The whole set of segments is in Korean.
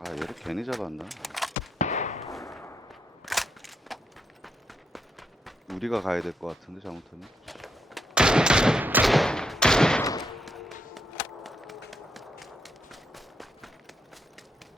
아 얘를 괜히 잡았나? 우리가 가야 될 것 같은데 잘못하면.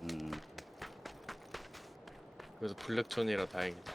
음, 그래서 블랙촌이라 다행이다.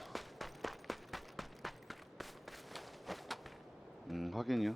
음 확인이요.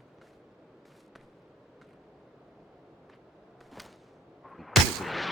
다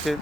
오케이.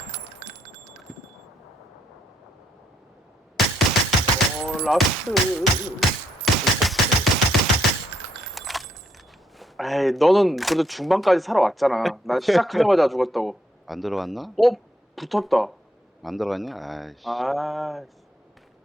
어, 라스트. 에이, 너는 그래도 중반까지 살아왔잖아. 난 시작하자마자 죽었다고. 안 들어갔나? 어? 붙었다. 안 들어갔냐? 아이씨. 아,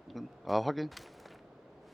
이건- 아 확인.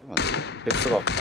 안 돼. 개수가 없다.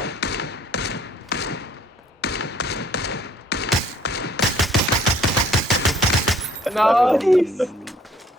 나이스. 음,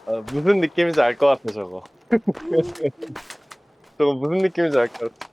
아, 무슨 느낌인지 알 것 같아 저거. 저거 무슨 느낌인지 알 것 같아.